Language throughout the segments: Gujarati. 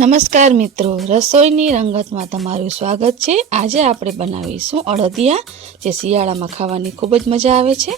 નમસ્કાર મિત્રો, રસોઈની રંગતમાં તમારું સ્વાગત છે. આજે આપણે બનાવીશું અડદિયા, જે શિયાળામાં ખાવાની ખૂબ જ મજા આવે છે.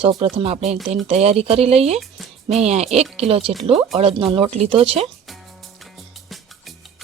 સૌપ્રથમ આપણે તેની તૈયારી કરી લઈએ. મેં અહીંયા એક કિલો જેટલો અડદનો લોટ લીધો છે.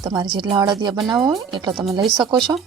તમારે જેટલા અડદિયા બનાવવા હોય એટલો તમે લઈ શકો છો.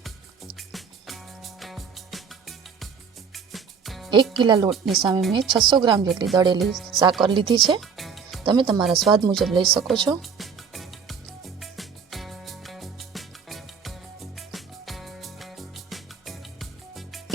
એક કિલા લોટની સામે મેં છસો ગ્રામ જેટલી દળેલી સાકર લીધી છે. તમે તમારા સ્વાદ મુજબ લઈ શકો છો.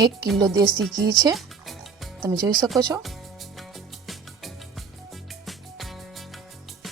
એક કિલો દેશી ઘી છે. તમે જોઈ શકો છો.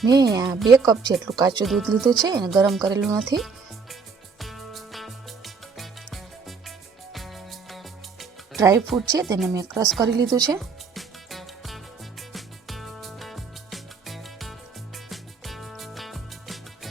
મેં અહીંયા બે કપ જેટલું કાચું દૂધ લીધું છે, એને ગરમ કરેલું નથી. ડ્રાય ફ્રૂટ છે, તેને મેં ક્રશ કરી લીધું છે.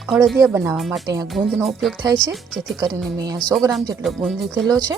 અળદિયા બનાવવા માટે અહીંયા ગુંદનો ઉપયોગ થાય છે, જેથી કરીને મેં અહીંયા સો ગ્રામ જેટલો ગુંદ લીધેલો છે.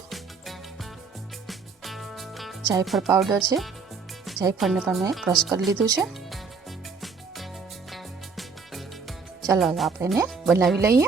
જાયફળ પાવડર છે. જાયફળને પણ મેં ક્રશ કરી લીધું છે. ચાલો આપણે એને બનાવી લઈએ.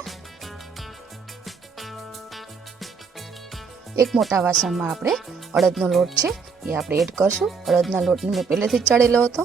એક મોટા વાસણમાં આપણે અડદનો લોટ છે, એ આપણે એડ કરશું. અડદના લોટને મેં પહેલેથી જ ચડેલો હતો.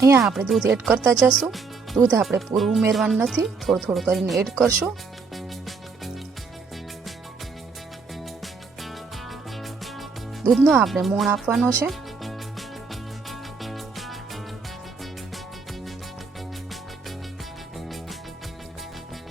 અહીંયા આપણે દૂધ એડ કરતા જશું. દૂધ આપણે પૂરું ઉમેરવાનું નથી. થોડું થોડું કરીને એડ કરશું. દૂધનો આપણે મોણ આપવાનો છે.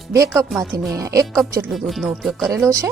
બે કપમાંથી મેં એક કપ જેટલું દૂધનો ઉપયોગ કરેલો છે.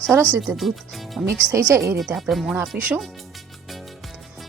સરસ રીતે દૂધ મિક્સ થઈ જાય એ રીતે આપણે મોણ આપીશું.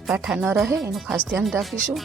પાઠા ન રહે, એનું ખાસ ધ્યાન રાખીશું.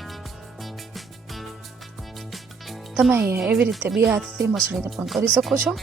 તમે એવી રીતે બે હાથથી મસળીને પણ કરી શકો છો.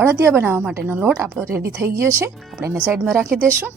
અડદિયા બનાવવા માટેનો લોટ આપણો રેડી થઈ ગયો છે. આપણે એને સાઈડમાં રાખી દઈશું.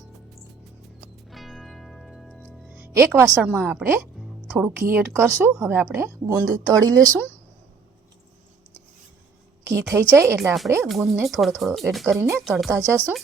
એક વાસણમાં આપણે થોડું ઘી એડ કરશું. હવે આપણે ગુંદ તળી લેશું. ઘી થઈ જાય એટલે આપણે ગુંદને થોડો થોડો એડ કરીને તળતા જશું.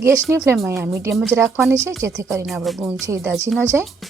ગેસની ફ્લેમ અહીંયા મીડિયમ જ રાખવાની છે, જેથી કરીને આપણો ગુંદ છે એ દાજી ન જાય.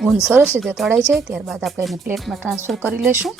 ગુંદ સરસ રીતે તળાઈ જાય, ત્યારબાદ આપણે એને પ્લેટમાં ટ્રાન્સફર કરી લઈશું.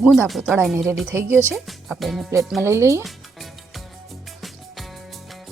ગુંદ આપણો તળાઈને રેડી થઈ ગયો છે. આપણે એને પ્લેટમાં લઈ લઈએ.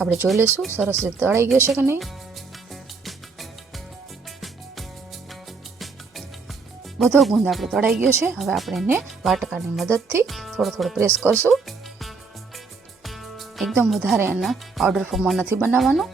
આપણે જોઈ લઈશું, સરસ રીતે તળાઈ ગયો છે કે નહીં. બધો ગુંદ આપણો તળાઈ ગયો છે. હવે આપણે એને વાટકાની મદદથી થોડો થોડો પ્રેસ કરશું. એકદમ વધારે એના પાવડર ફોર્મમાં નથી બનાવવાનો.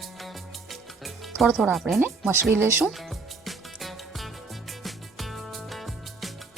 થોડો થોડો આપણે એને મસળી લેશું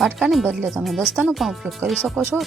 વાટકાની બદલે તમે દસ્તાનો પણ ઉપયોગ કરી શકો છો.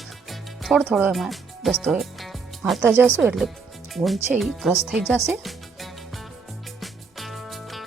થોડો થોડો એમાં દસ્તો મારતા જશો એટલે ગુંદ છે એ ક્રશ થઈ જશે.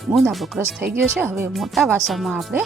ગુંદ આપણો ક્રશ થઈ ગયો છે. હવે મોટા વાસણમાં આપણે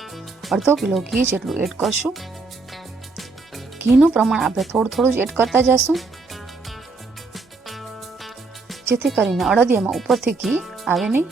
અડધો કિલો ઘી જેટલું એડ કરશું. ઘીનું પ્રમાણ આપણે થોડું થોડું જ એડ કરતા જશું. જેથી કરીને અડદિયામાં ઉપરથી ઘી આવે નહીં.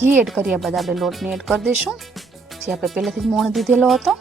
ઘી એડ કર્યા બાદ આપણે લોટને એડ કરી દઈશું. જે આપણે પહેલાથી જ મોણ દીધેલો હતો.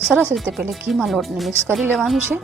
સરસ રીતે પહેલે ઘીમાં લોટને મિક્સ કરી લેવાનું છે.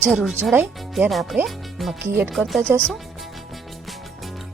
જરૂર જડાય ત્યારે આપણે મક્કી એડ કરતા જશું.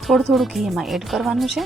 થોડું થોડું ઘી એમાં એડ કરવાનું છે.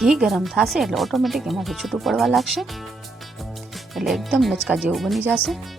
ઘી ગરમ થશે એટલે ઓટોમેટિક એમાંથી છૂટું પડવા લાગશે. એટલે એકદમ લચકા જેવું બની જશે.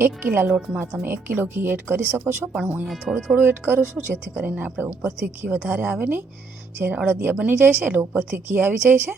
એક કિલા લોટમાં તમે એક કિલો ઘી એડ કરી શકો છો, પણ હું અહીંયા થોડું થોડું એડ કરું છું, જેથી કરીને આપણે ઉપરથી ઘી વધારે આવે નહીં. જ્યારે અડદિયા બની જાય છે એટલે ઉપરથી ઘી આવી જાય છે.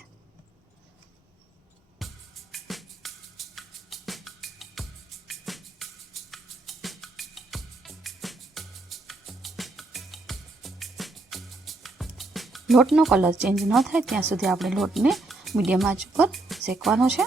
લોટનો કલર ચેન્જ ન થાય, ત્યાં સુધી આપણે લોટને મીડિયમ આંચ ઉપર શેકવાનો છે.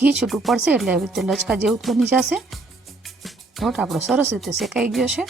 ઘી છૂટું પડશે એટલે આવી રીતે લચકા જેવું જ બની જશે. લોટ આપણો સરસ રીતે શેકાઈ ગયો છે.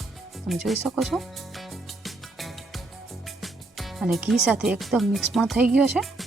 તમે જોઈ શકો છો. અને ઘી સાથે એકદમ મિક્સ પણ થઈ ગયો છે.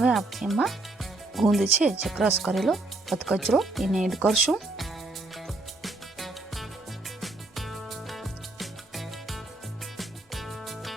હવે આપણે એમાં ગુંદ છે જે ક્રશ કરેલો કચરો એને એડ કરશું.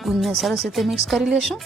ગુંદને સરસ રીતે મિક્સ કરી લેશું.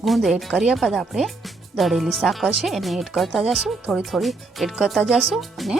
ગુંદ એડ કર્યા બાદ આપણે દળેલી સાકર છે એને એડ કરતા જશું. થોડી થોડી એડ કરતા જશું અને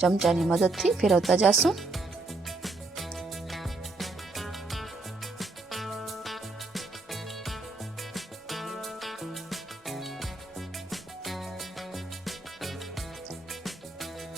ચમચાની મદદથી ફેરવતા જશું.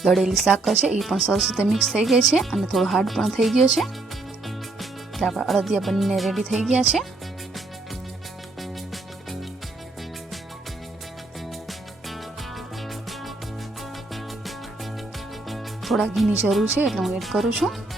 દળેલી સાકર છે, એ પણ સરસ રીતે મિક્સ થઈ ગઈ છે અને થોડો હાર્ડ પણ થઈ ગયો છે. એટલે આપણા અડદિયા બનીને રેડી થઈ ગયા છે. થોડા ઘીની જરૂર છે, એટલે હું એડ કરું છું.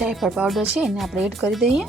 જાયફળ પાવડર છે એને આપણે એડ કરી દઈએ.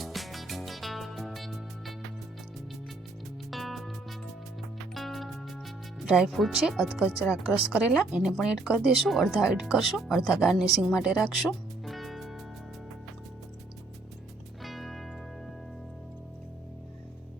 ડ્રાય ફ્રૂટ છે, અધકચરા ક્રશ કરેલા, એને પણ એડ કરી દઈશું. અડધા એડ કરશું, અડધા ગાર્નિશિંગ માટે રાખશું.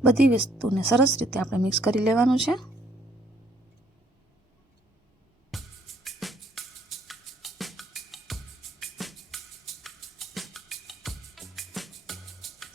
બધી વસ્તુને સરસ રીતે આપણે મિક્સ કરી લેવાનું છે.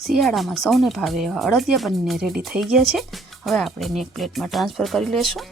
શિયાળામાં સૌને ભાવે એવા અડદિયા બનીને રેડી થઈ ગયા છે. હવે આપણે એને એક પ્લેટમાં ટ્રાન્સફર કરી લેશું.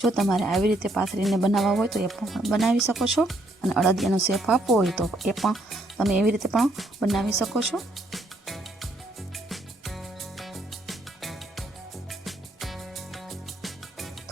જો તમારે આવી રીતે પાથરીને બનાવવા હોય તો એ પણ બનાવી શકો છો. અને અડદિયાનો શેપ આપવો હોય તો એ પણ તમે એવી રીતે પણ બનાવી શકો છો.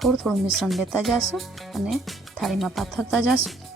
થોડું થોડું મિશ્રણ લેતા જશું અને થાળીમાં પાથરતા જશું.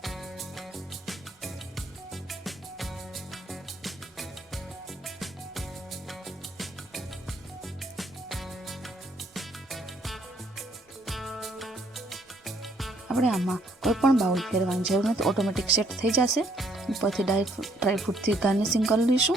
આપણે આમાં કોઈ પણ બાઉલ ફેરવાની જરૂર નથી. ઓટોમેટિક સેટ થઈ જશે. ઉપરથી ડ્રાય ડ્રાયફ્રૂટથી ગાર્નિશિંગ કરી લઈશું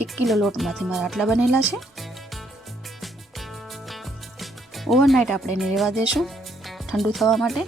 એક કિલો લોટમાંથી મારા આટલા બનેલા છે. ઓવરનાઇટ આપણે એને રહેવા દઈશું ઠંડુ થવા માટે.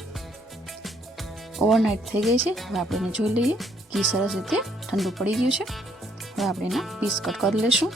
ઓવરનાઇટ થઈ ગઈ છે. હવે આપણે જોઈ લઈએ. ઘી સરસ રીતે ઠંડુ પડી ગયું છે. હવે આપણે એના પીસ કટ કરી લઈશું.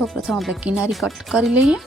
સૌ પ્રથમ આપણે કિનારી કટ કરી લઈએ.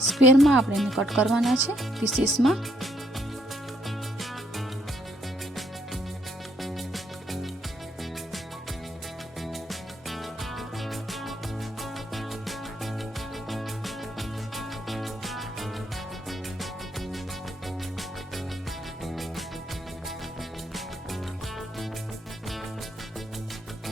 સ્ક્વેરમાં આપણે એને કટ કરવાના છે પીસીસમાં.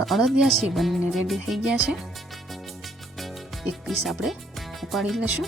આપણા અડદિયા છે બનીને રેડી થઈ ગયા છે. એક પીસ આપણે ઉપાડી લઈશું.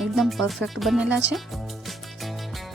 એકદમ પરફેક્ટ બનેલા છે.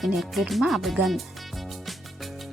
એને એક પ્લેટમાં આપણે ગાન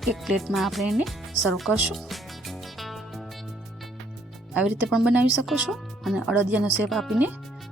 એક પ્લેટમાં આપણે એને સર્વ કરશું. આવી રીતે પણ બનાવી શકો છો અને અડદિયાનો શેપ આપીને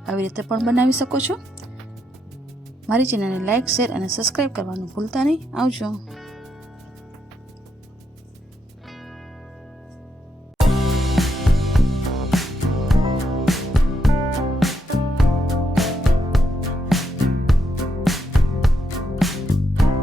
આવી રીતે પણ બનાવી શકો છો. મારી ચેનલને લાઇક શેર અને સબસ્ક્રાઈબ કરવાનું ભૂલતા નહીં. આવજો.